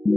Viewers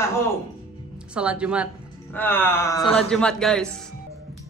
at home. Salat Jumat. Ah. Salat Jumat guys.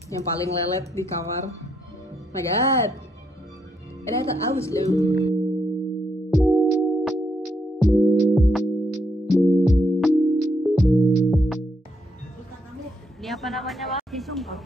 Yang paling lelet di kamar. my god. And I thought I was low. Namanya, Pak?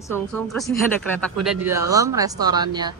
Sung Sung. Terus ini ada kereta kuda di dalam restorannya.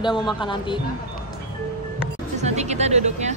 Udah mau makan nanti. Terus nanti kita duduknya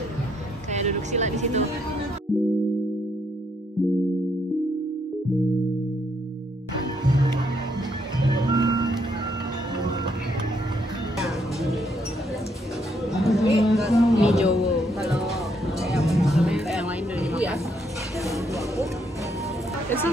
kayak duduk sila di situ.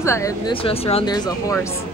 Says that in this restaurant there's a horse.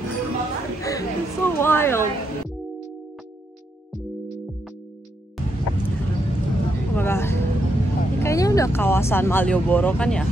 It's so wild. Oh my god. Kayaknya udah kawasan Malioboro kan ya?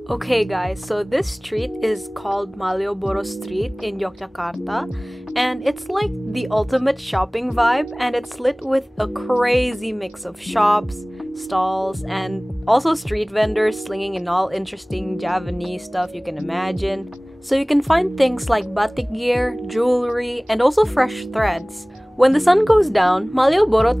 Okay, guys, so this street is called Malioboro Street in Yogyakarta, and it's like the ultimate shopping vibe, and it's lit with a crazy mix of shops, stalls, and also street vendors slinging in all interesting Javanese stuff you can imagine. So you can find things like batik gear, jewelry, and also fresh threads. When the sun goes down, Malioboro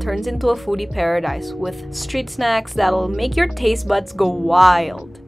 turns into a foodie paradise with street snacks that'll make your taste buds go wild.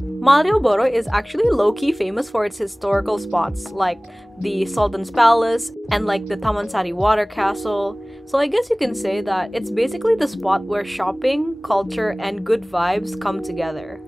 Malioboro is actually low-key famous for its historical spots like the Sultan's Palace and like the Tamansari Water Castle. So I guess you can say that it's basically the spot where shopping, culture, and good vibes come together.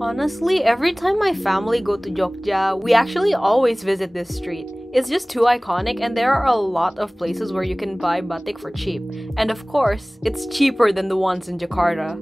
Honestly, every time my family go to Jogja, we actually always visit this street. It's just too iconic and there are a lot of places where you can buy batik for cheap. And of course, it's cheaper than the ones in Jakarta.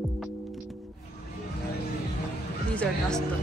These are Dustin.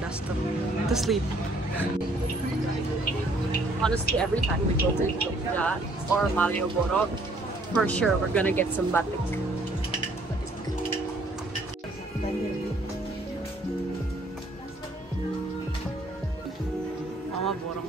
Dustin. To sleep. Honestly, every time we go to Jogja or Malioboro, for sure we're gonna get some batik. Mama borong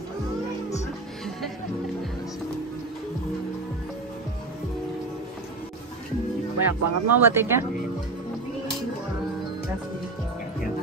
Banyak banget mau batiknya.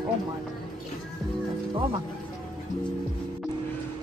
Oh my. Oh my.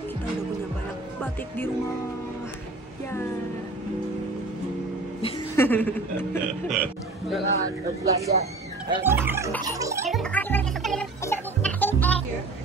Kita udah punya batik di rumah. Ya.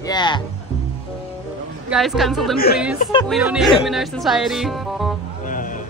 Yeah. Guys, cancel them please. We don't need him in our society.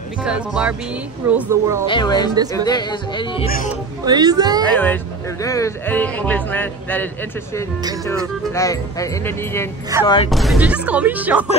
Because Barbie rules the world. Anyways, if there is any What is that? anyways, if there is any Englishman that is interested into like an Indonesian short Did you just call me short?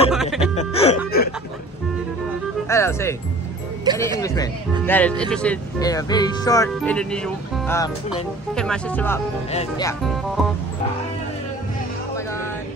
I don't say any Englishman that is interested in a very short Indonesian um woman, hit my sister up and yeah. oh my god.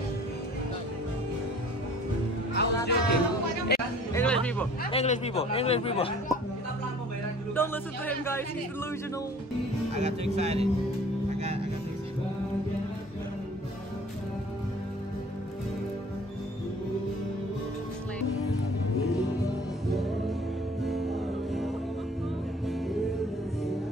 English people, English people, English people. Don't listen to him guys, he's delusional. I got too excited.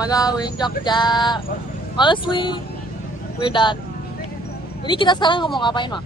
My god, Jogja. Honestly, we're done. Jadi kita sekarang mau ngapain, mah?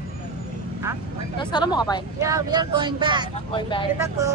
Hah? Kita sekarang mau ngapain? Ya, we are going back. Going back. Kita ke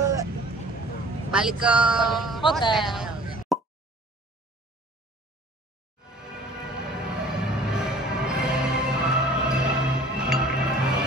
balik ke Hotel.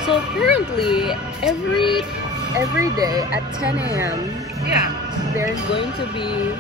So apparently, every every day at 10 a.m. Yeah. there's going to be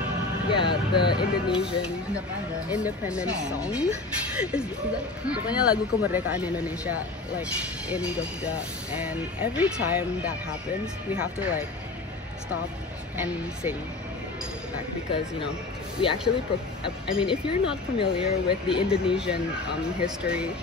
yeah the Indonesian Independent. independence song. is, is that, pokoknya lagu kemerdekaan Indonesia like in Jogja and every time that happens we have to like stop and sing. back because you know we actually. I mean, if you're not familiar with the Indonesian um, history,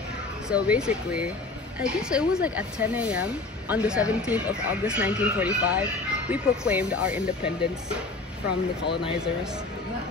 so basically, I guess it was like at 10 a.m. on the 17th of August 1945, we proclaimed our independence from the colonizers,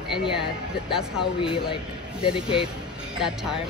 and yeah, th- that's how we like dedicate that time.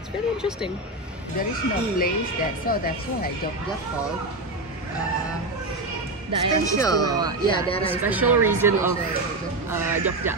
It's really interesting. There is no place that, so that's why Jogja called uh, special. istimewa. Yeah, daerah special istimewa, region of uh, Jogja.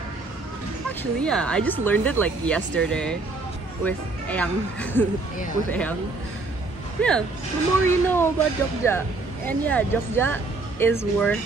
Actually, yeah, I just learned it like yesterday with Eyang. Yeah. with Eyang. Yeah, the more you know about Jogja. And yeah, Jogja is worth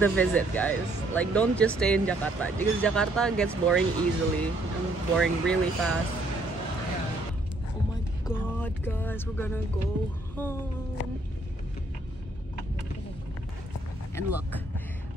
the visit, guys. Like, don't just stay in Jakarta because Jakarta gets boring easily and boring really fast. Oh my god, guys, we're gonna go home. And look,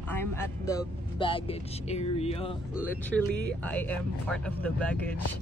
I'm at the baggage area. Literally, I am part of the baggage.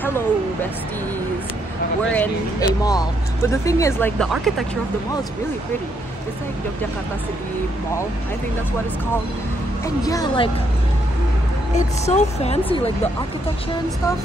Hello, besties. We're in a mall. But the thing is, like, the architecture of the mall is really pretty. It's like Yogyakarta City Mall. I think that's what it's called. And yeah, like, it's so fancy, like the architecture and stuff.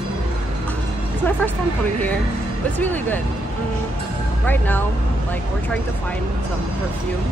It's my first time coming here, but it's really good. Mm, right now, like, we're trying to find some perfume.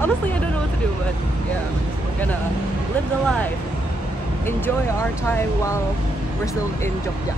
Honestly, I don't know what to do, but yeah, we're gonna live the life. Enjoy our time while we're still in Jogja.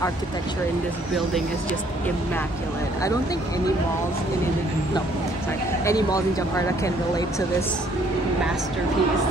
Architecture in this building is just immaculate. I don't think any malls in Indonesia, no, sorry, any malls in Jakarta can relate to this masterpiece.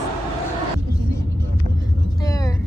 There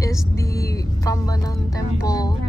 is the Prambanan Temple.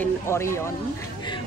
In Orion.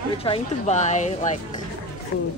We're trying to buy like food,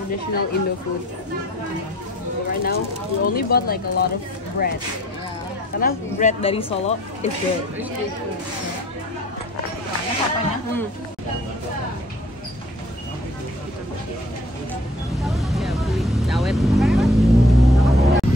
traditional Indo food. Right now, we only bought like a lot of bread. Karena bread dari Solo is good.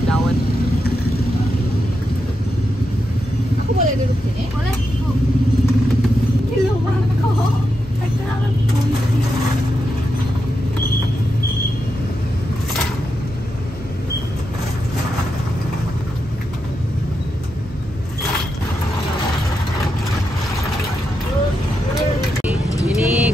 Dawet. Aku boleh duduk sini? Boleh. Ini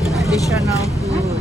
traditional food.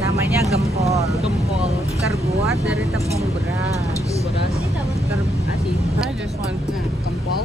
Namanya gempol. Gempol. Terbuat dari tepung beras. Beras. Ter Asin. I just want gempol.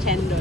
Cendol.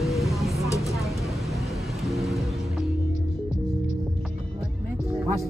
Mas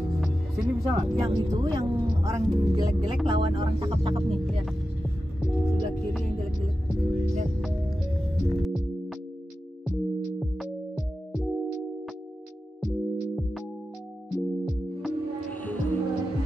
sini bisa nggak yang itu yang orang jelek-jelek lawan orang cakep-cakep nih lihat sebelah kiri yang jelek-jelek lihat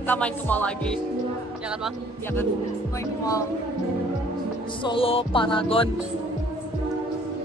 Kita main ke mall lagi. Ya kan, Bang? Ya kan? Main ke mall. Solo Paragon.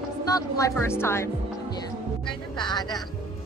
It's not my first time. Yeah. Kayaknya nggak ada.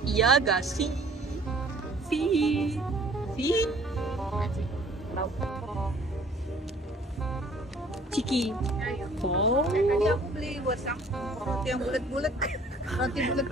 Iya gak sih? Si. Si. Tahu. Ciki. Oh. Tadi aku beli buat kamu roti yang bulat-bulat. Roti bulat.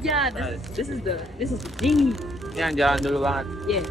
Yeah, this, this is the this is the thing. Ini yang jalan dulu banget. Yeah.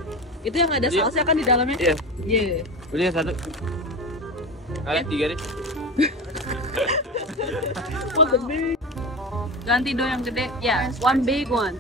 Itu yang ada Iya. sausnya kan di dalamnya? Iya. Yeah. Beli yang satu. Kalian tiga deh. The big? Ganti dong yang gede. Yeah, one big one.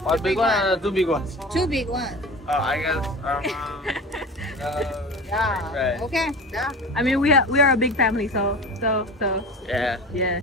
One big one and two big ones. Two big one. Oh, I guess. Um, uh, Ya. Right. Oke, dah. I mean, we are we are a big family, so so so yeah. yeah.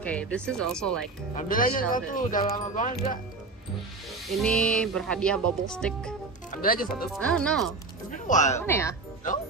Okay, this is also like Ambil aja satu, udah lama banget gak? ini berhadiah bubble stick. Ambil aja satu. I don't know. Why? Mana ya? No?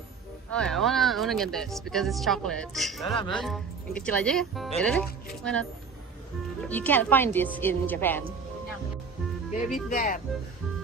Oh ya, I wanna I wanna get this because it's chocolate. Nah, ambil aja. yang kecil aja ya? Ya deh, why not? You can't find this in Japan. Baby there.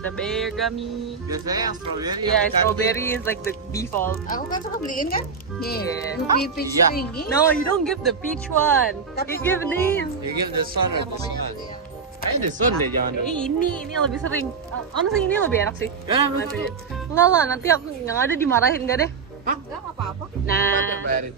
the bear gummy. Biasanya yang strawberry. Yeah, strawberry is like the default. Aku kan suka beliin kan? Nih, Yeah. ruby peach ring. Ih, No, you don't give the peach one. Tapi You give these. You give the sun or this one? Deh jangan ini, ini yang lebih sering. Honestly, ini lebih enak sih. Ya, Nanti. Enggak lah, nanti aku yang ada dimarahin gak deh. Enggak apa-apa. Nah, bayarin.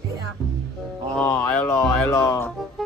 Oh, hello, hello. ayo lo.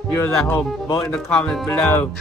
Viewers at home, vote in the comments below.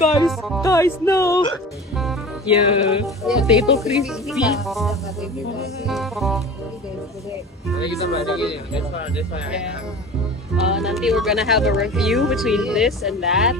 guys, guys, no. Yeah, potato crispy. Nanti kita bandingin this one, this one. Yeah. Uh, nanti we're gonna have a review between this and that.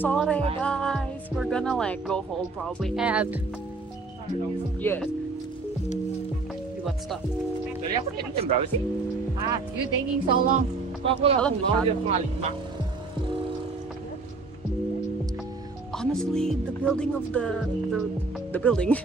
Sore guys, we're gonna like go home probably and yeah. You got stuff. Aku ini jam berapa sih? Ah, you taking so long. Honestly the building of the the, the building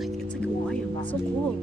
like it's like Hawaii so cool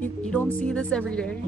you, you don't see this every day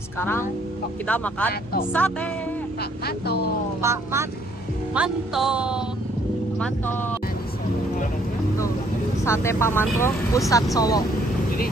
sekarang kita makan sate Pak Mato. Pak Man Manto. Manto. Tuh sate Pak Manto pusat Solo. Jadi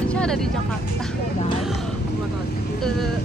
Aja ada di Jakarta. Eh,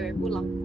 对不冷